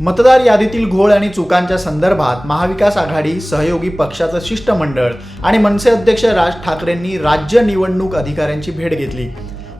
मतदार यादीतील घोळ आणि चुकांच्या संदर्भात महाविकास आघाडी सहयोगी पक्षाचं शिष्टमंडळ आणि मनसे अध्यक्ष राज ठाकरेंनी राज्य निवडणूक अधिकाऱ्यांची भेट घेतली.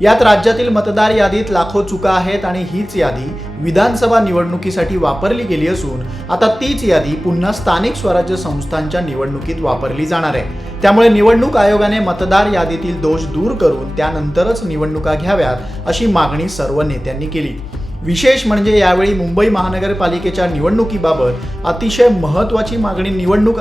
यात राज्यातील मतदार यादीत लाखो चुका आहेत आणि हीच यादी विधानसभा निवडणुकीसाठी वापरली गेली असून आता तीच यादी पुन्हा स्थानिक स्वराज्य संस्थांच्या निवडणुकीत वापरली जाणार आहे. त्यामुळे निवडणूक आयोगाने मतदार यादीतील दोष दूर करून त्यानंतरच निवडणुका घ्याव्यात अशी मागणी सर्व नेत्यांनी केली. विशेष म्हणजे यावेळी मुंबई महानगरपालिकेच्या निवडणुकीबाबत अतिशय महत्त्वाची मागणी निवडणूक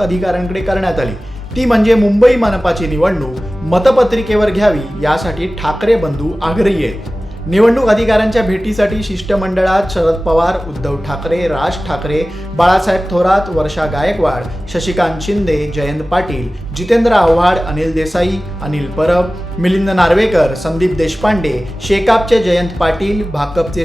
अधिकाऱ्यांकडे करण्यात आली. ती म्हणजे मुंबई मनपाची निवडणूक मतपत्रिकेवर घ्यावी यासाठी ठाकरे बंधू आग्रही आहेत. निवडणूक अधिकाऱ्यांच्या भेटीसाठी शिष्टमंडळात शरद पवार उद्धव ठाकरे राज ठाकरे बाळासाहेब थोरात वर्षा गायकवाड शशिकांत शिंदे जयंत पाटील जितेंद्र आव्हाड अनिल देसाई अनिल परब मिलिंद नार्वेकर संदीप देशपांडे शेकापचे जयंत पाटील भाकपचे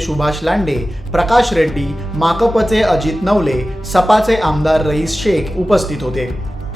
सुभाष लांडे प्रकाश रेड्डी माकपचे अजित नवले सपाचे आमदार रईस शेख उपस्थित होते.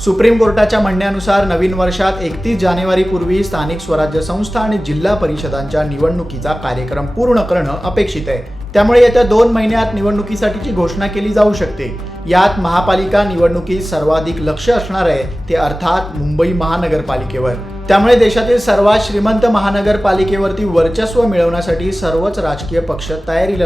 सुप्रीम कोर्टाच्या म्हणण्यानुसार नवीन वर्षात एकतीस जानेवारीपूर्वी स्थानिक स्वराज्य संस्था आणि जिल्हा परिषदांच्या निवडणुकीचा कार्यक्रम पूर्ण करणं अपेक्षित आहे. त्यामुळे येत्या दोन महिन्यात निवडणुकीसाठीची घोषणा केली जाऊ शकते. यात महापालिका निवडणुकीत सर्वाधिक लक्ष असणार आहे ते अर्थात मुंबई महानगरपालिकेवर. त्यामुळे देशातील सर्वात श्रीमंत महानगरपालिकेवरती वर्चस्व मिळवण्यासाठी सर्वच राजकीय पक्ष तयारीला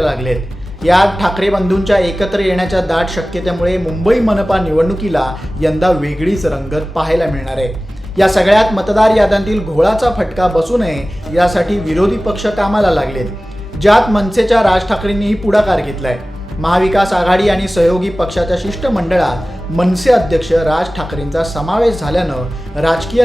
लागलेत. यात ठाकरे बंधूंच्या एकत्र येण्याच्या दाट शक्यतेमुळे मुंबई मनपा निवडणुकीला यंदा वेगळीच रंगत पाहायला मिळणार आहे. या सगळ्यात मतदार याद्यांतील घोळाचा फटका बसू नये यासाठी विरोधी पक्ष कामाला लागलेत ज्यात मनसेच्या राज ठाकरेंनीही पुढाकार घेतलाय. महाविकास आघाडी आणि सहयोगी पक्षाच्या शिष्टमंडळात मनसे अध्यक्ष राज ठाकरेंचा समावेश झाल्यानं राजकीय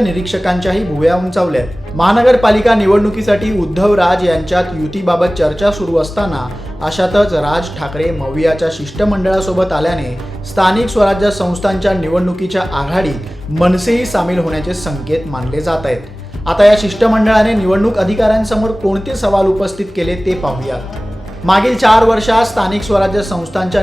निरीक्षकांच्याही भुवया उंचावल्यात. महानगरपालिका निवडणुकीसाठी उद्धव राज यांच्यात युतीबाबत चर्चा सुरू असताना अशातच राज ठाकरे मवियाच्या शिष्टमंडळासोबत आल्याने स्थानिक स्वराज्य संस्थांच्या निवडणुकीच्या आघाडीत मनसेही सामील होण्याचे संकेत मानले जात आहेत. आता या शिष्टमंडळाने निवडणूक अधिकाऱ्यांसमोर कोणते सवाल उपस्थित केले ते पाहूयात. मागील चार वर्षात स्थानिक स्वराज्य संस्थांच्या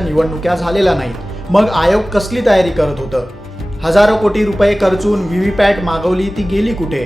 निवडणुक्या झालेल्या नाहीत. मग आयोग कसली तयारी करत होतं? हजारो कोटी रुपये खर्चून व्हीव्हीपॅट मागवली ती गेली कुठे?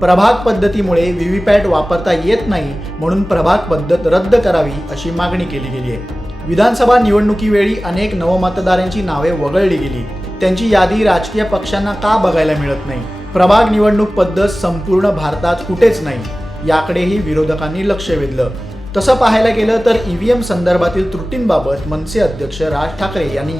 प्रभाग पद्धतीमुळे व्हीव्हीपॅट वापरता येत नाही म्हणून प्रभाग पद्धत रद्द करावी अशी मागणी केली गेली आहे. विधानसभा निवडणुकीवेळी अनेक नवमतदारांची नावे वगळली गेली. त्यांची यादी राजकीय पक्षांना का बघायला मिळत नाही? प्रभाग निवडणूक पद्धत संपूर्ण भारतात कुठेच नाही. याकडेही विरोधकांनी लक्ष वेधलं. तसं पाहायला गेलं तर ईव्हीएम संदर्भातील त्रुटींबाबत मनसे अध्यक्ष राज ठाकरे यांनी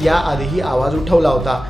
याआधीही आवाज उठवला होता.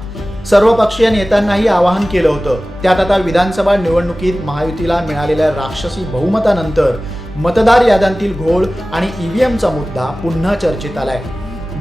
सर्वपक्षीय नेत्यांनाही आवाहन केलं होतं. त्यात आता विधानसभा निवडणुकीत महायुतीला मिळालेल्या राक्षसी बहुमतानंतर मतदार याद्यांतील घोळ आणि ईव्हीएमचा मुद्दा पुन्हा चर्चेत आलाय.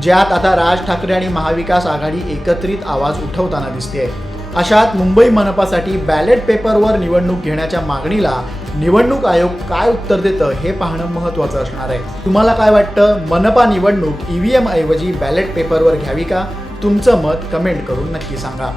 ज्यात आता राज ठाकरे आणि महाविकास आघाडी एकत्रित आवाज उठवताना दिसते अशात मुंबई मनपासाठी बॅलेट पेपरवर निवडणूक घेण्याच्या मागणीला निवडणूक आयोग काय उत्तर देतं हे पाहणं महत्त्वाचं असणार आहे. तुम्हाला काय वाटतं? मनपा निवडणूक ईव्हीएम ऐवजी बॅलेट पेपरवर घ्यावी का? तुमचं मत कमेंट करून नक्की सांगा.